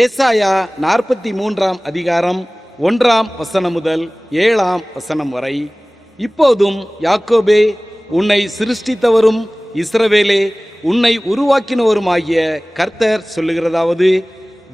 ஏசாயா நாற்பத்தி மூன்றாம் அதிகாரம் ஒன்றாம் வசனம் முதல் ஏழாம் வசனம் வரை. இப்போதும் யாக்கோபே உன்னை சிருஷ்டித்தவரும் இஸ்ரவேலே உன்னை உருவாக்கினவருமாகிய கர்த்தர் சொல்லுகிறதாவது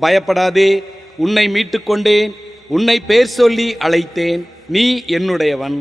பயப்படாதே உன்னை மீட்டுக்கொண்டேன் உன்னை பேர் சொல்லி அழைத்தேன் நீ என்னுடையவன்.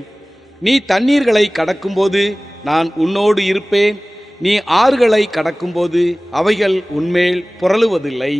நீ தண்ணீர்களை கடக்கும்போது நான் உன்னோடு இருப்பேன் நீ ஆறுகளை கடக்கும்போது அவைகள் உன்மேல் புரளுவதில்லை.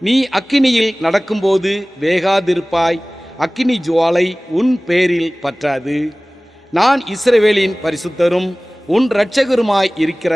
நீ அக்கினியில் நடக்கும்போது வேகாதிருப்பாய். அக்கினி ஜுவாலை உன் பேரில் பற்றாது. நான் இஸ்ரவேலின் பரிசுத்தரும் உன் இரட்சகருமாய் இருக்கிற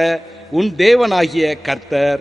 உன் தேவனாகிய கர்த்தர்.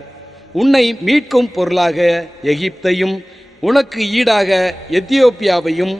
உன்னை மீட்கும் பொருளாக எகிப்தையும் உனக்கு ஈடாக எத்தியோப்பியாவையும்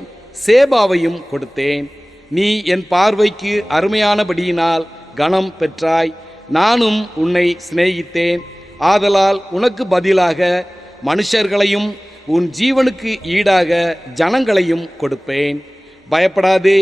சேபாவையும் கொடுத்தேன். நீ என் பார்வைக்கு அருமையானபடியினால் கனம் பெற்றாய். நானும் உன்னை சிநேகித்தேன். ஆதலால் உனக்கு பதிலாக மனுஷர்களையும் உன் ஜீவனுக்கு ஈடாக ஜனங்களையும் கொடுப்பேன். பயப்படாதே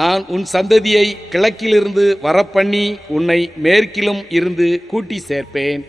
நான் உன் சந்ததியை கிழக்கிலிருந்து வரப்பண்ணி உன்னை மேற்கிலும் இருந்து கூட்டி சேர்ப்பேன்.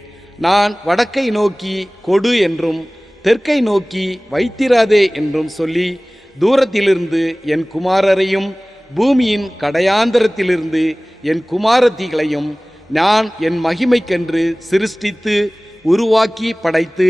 நான் வடக்கை நோக்கி கொடு என்றும் தெற்கை நோக்கி வைத்திராதே என்றும் சொல்லி தூரத்திலிருந்து என் குமாரரையும் பூமியின் கடையாந்தரத்திலிருந்து என் குமாரத்திகளையும் நான் என் மகிமைக்கென்று சிருஷ்டித்து உருவாக்கி படைத்து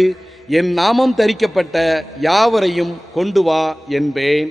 என் நாமம் தரிக்கப்பட்ட யாவரையும் கொண்டு வா என்பேன்.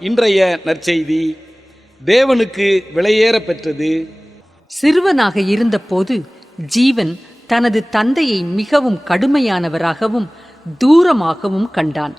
இன்றைய நற்செய்தி தேவனுக்கு விலையேற பெற்றது. சிறுவனாக இருந்தபோது ஜீவன் தனது தந்தையை மிகவும் கடுமையானவராகவும் தூரமாகவும் கண்டான்.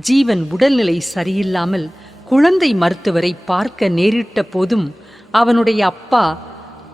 ஜீவன் உடல்நிலை சரியில்லாமல் குழந்தை மருத்துவரை பார்க்க நேரிட்ட போதும் அவனுடைய அப்பா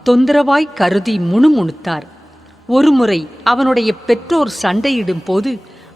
தொந்தரவாய் கருதி முணுமுணுத்தார். ஒருமுறை அவனுடைய பெற்றோர் சண்டையிடும் போது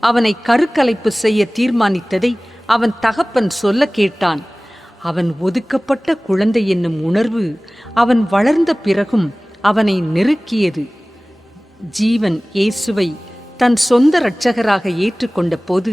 அவனை கருக்கலைப்பு செய்ய தீர்மானித்ததை அவன் தகப்பன் சொல்ல கேட்டான். அவன் ஒதுக்கப்பட்ட குழந்தை என்னும் உணர்வு அவன் வளர்ந்த பிறகும் அவனை நெருக்கியது. ஜீவன் இயேசுவை தன் சொந்த இரட்சகராக ஏற்றுக்கொண்ட போது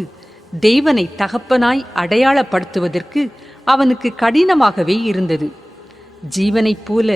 தேவனை தகப்பனாய் அடையாளப்படுத்துவதற்கு அவனுக்கு கடினமாகவே இருந்தது. ஜீவனைப் போல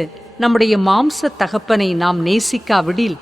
நம்முடைய மாம்ச தகப்பனை நாம் நேசிக்காவிடில்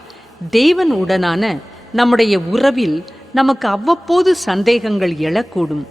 தேவன் உடனான நம்முடைய உறவில் நமக்கு அவ்வப்போது சந்தேகங்கள் எழக்கூடும்.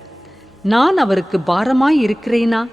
நான் அவருக்கு பாரமாய் இருக்கிறேனா?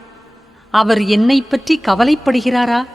அவர் என்னை பற்றி கவலைப்படுகிறாரா?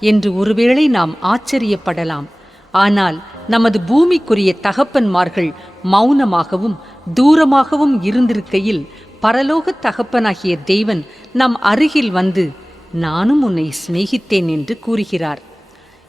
என்று ஒருவேளை நாம் ஆச்சரியப்படலாம். ஆனால் நமது பூமிக்குரிய தகப்பன்மார்கள் மௌனமாகவும் தூரமாகவும் இருந்திருக்கையில் பரலோக தகப்பனாகிய தெய்வன் நம் அருகில் வந்து நானும் உன்னை சிநேகித்தேன் என்று கூறுகிறார்.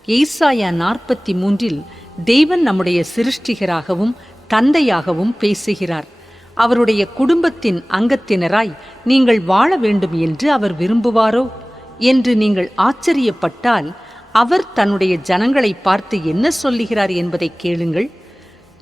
ஏசாயா நாற்பத்தி மூன்றில் தேவன் நம்முடைய சிருஷ்டிகராகவும் தந்தையாகவும் பேசுகிறார். அவருடைய குடும்பத்தின் அங்கத்தினராய் நீங்கள் வாழ வேண்டும் என்று அவர் விரும்புவாரோ? என்று நீங்கள் ஆச்சரியப்பட்டால் அவர் தன்னுடைய ஜனங்களை பார்த்து என்ன சொல்லுகிறார் என்பதை கேளுங்கள்.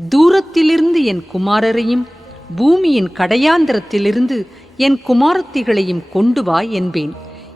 தூரத்திலிருந்து என் குமாரரையும் பூமியின் கடையாந்திரத்திலிருந்து என் குமாரத்திகளையும் கொண்டு வா என்பேன்.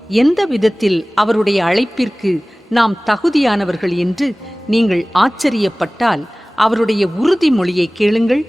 எந்த விதத்தில் அவருடைய அழைப்பிற்கு நாம் தகுதியானவர்கள் என்று நீங்கள் ஆச்சரியப்பட்டால் அவருடைய உறுதிமொழியை கேளுங்கள்.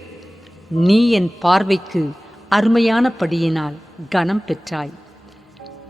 நீ என் பார்வைக்கு அருமையானபடியினால் கனம் பெற்றாய்.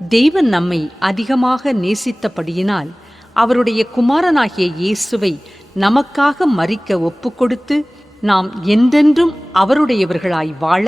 தெய்வன் நம்மை அதிகமாக நேசித்தபடியினால் அவருடைய குமாரனாகிய இயேசுவை நமக்காக மறிக்க ஒப்புக்கொடுத்து நாம் என்றென்றும் அவருடையவர்களாய் வாழ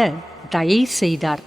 தயை செய்தார்.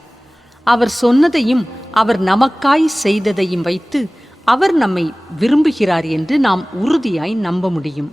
அவர் சொன்னதையும் அவர் நமக்காய் செய்ததையும் வைத்து அவர் நம்மை விரும்புகிறார் என்று நாம் உறுதியாய் நம்ப முடியும்.